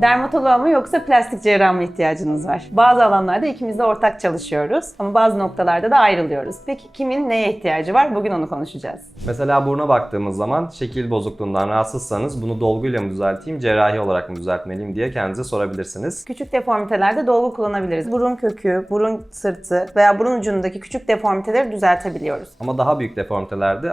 Dermatoloğa mı yoksa plastik cerrah mı ihtiyacınız var? Bazı alanlarda ikimiz de ortak çalışıyoruz ama bazı noktalarda da ayrılıyoruz. Peki kimin neye ihtiyacı var? Bugün onu konuşacağız. Mesela buruna baktığımız zaman şekil bozukluğundan rahatsızsanız bunu dolguyla mı düzelteyim, cerrahi olarak mı düzeltmeliyim diye kendinize sorabilirsiniz. Küçük deformitelerde dolgu kullanabiliriz. Burun kökü, burun sırtı veya burun ucundaki küçük deformiteleri düzeltebiliyoruz. Ama daha büyük deformitelerde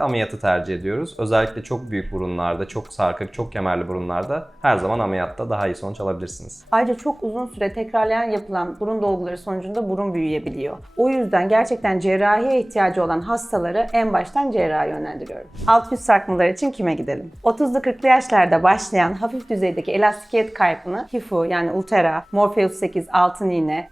ameliyatı tercih ediyoruz. Özellikle çok büyük burunlarda, çok sarkık, çok kemerli burunlarda her zaman ameliyatta daha iyi sonuç alabilirsiniz. Ayrıca çok uzun süre tekrarlayan yapılan burun dolguları sonucunda burun büyüyebiliyor. O yüzden gerçekten cerrahiye ihtiyacı olan hastaları en baştan cerrahi yönlendiriyorum. Alt yüz sarkmaları için kime gidelim? 30'lu 40'lı yaşlarda başlayan hafif düzeydeki elastikiyet kaybını HIFU yani Ultera, Morpheus 8, altın iğne,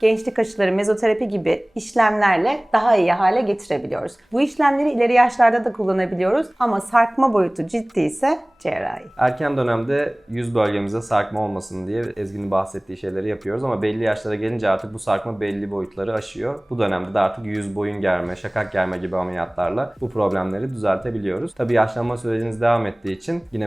gençlik aşıları, mezoterapi gibi işlemlerle daha iyi hale getirebiliyoruz. Bu işlemleri ileri yaşlarda da kullanabiliyoruz ama sarkma boyutu ciddi ise cerrahi. Erken dönemde yüz bölgemize sarkma olmasın diye Ezgi'nin bahsettiği şeyleri yapıyoruz ama belli yaşlara gelince artık bu sarkma belli boyutları aşıyor. Bu dönemde de artık yüz boyun germe, şakak germe gibi ameliyatlarla bu problemleri düzeltebiliyoruz. Tabii yaşlanma süreciniz devam ettiği için yine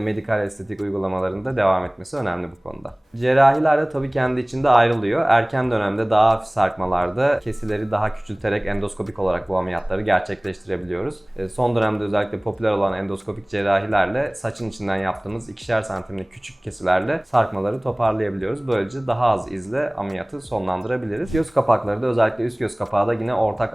medikal estetik uygulamalarında devam etmesi önemli bu konuda. Cerrahiler de tabii kendi içinde ayrılıyor. Erken dönemde daha hafif sarkmalarda kesileri daha küçülterek endoskopik olarak bu ameliyatları gerçekleştirebiliyoruz. E, Son dönemde özellikle popüler olan endoskopik cerrahilerle saçın içinden yaptığımız ikişer santimlik küçük kesilerle sarkmaları toparlayabiliyoruz. Böylece daha az izle ameliyatı sonlandırabiliriz. Göz kapakları da özellikle üst göz kapağı da yine ortak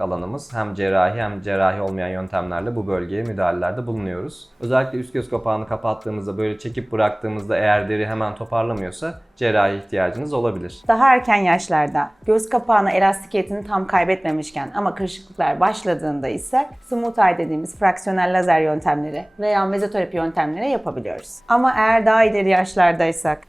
alanımız. Hem cerrahi hem cerrahi olmayan yöntemlerle bu bölgeye müdahalelerde bulunuyoruz. Özellikle üst göz kapağını kapattığımızda böyle çekip bıraktığımızda eğer deri hemen toparlamıyorsa cerrahi ihtiyacınız olabilir. Daha erken yaşlarda göz kapağına elastikiyetini tam kaybetmemişken ama kırışıklıklar başladığında ise smooth eye dediğimiz fraksiyonel lazer yöntemleri veya mezoterapi yöntemleri yapabiliyoruz. Ama eğer daha ileri yaşlardaysak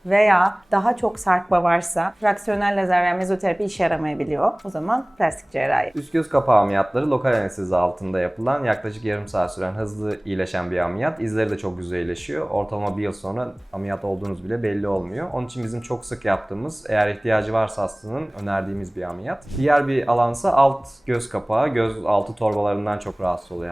veya daha çok sarkma varsa fraksiyonel lazer veya mezoterapi işe yaramayabiliyor. O zaman plastik cerrahi. Üst göz kapağı ameliyatları lokal anestezi altında yapılan yaklaşık yarım saat süren hızlı iyileşen bir ameliyat. İzleri de çok güzel iyileşiyor. Ortalama bir yıl sonra ameliyat olduğunuz bile belli olmuyor. Onun için bizim çok sık yaptığımız, eğer ihtiyacı varsa hastanın önerdiğimiz bir ameliyat. Diğer bir alansa alt göz kapağı, göz altı torbalarından çok rahatsız oluyor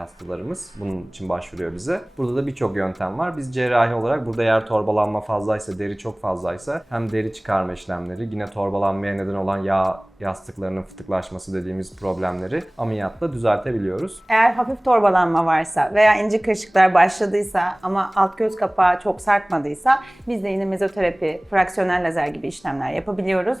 hastalarımız. Bunun için başvuruyor bize. Burada da birçok yöntem var. Biz cerrahi olarak burada eğer torbalanma fazlaysa, deri çok fazlaysa hem deri çıkarma işlemleri, yine torbalanmaya neden olan yağ yastıklarının fıtıklaşması dediğimiz problemleri ameliyatla düzeltebiliyoruz. Eğer hafif torbalanma varsa veya ince kırışıklar başladıysa ama alt göz kapağı çok sarkmadıysa biz de yine mezoterapi, fraksiyonel lazer gibi işlemler yapabiliyoruz.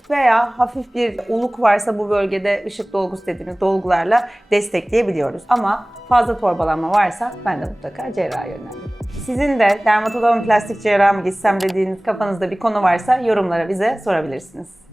Veya hafif bir oluk varsa bu bölgede ışık dolgusu dediğimiz dolgularla destekleyebiliyoruz. Ama fazla torbalanma varsa ben de mutlaka cerrahi yönlendiririm. Sizin de dermatoloğa plastik cerrahi mı gitsem dediğiniz kafanızda bir konu varsa yorumlara bize sorabilirsiniz.